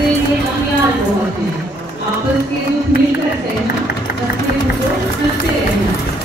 से ये अख्तियार बहुत हैं आपस के जो मिलकर रहना हँसते उनको हँसते रहना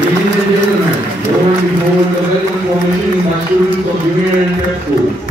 Ladies and gentlemen, and behold, the welcome formation is by students of Junior and Prep School.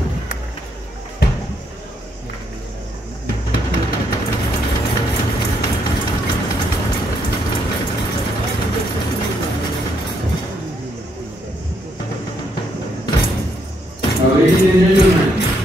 Now, ladies and gentlemen,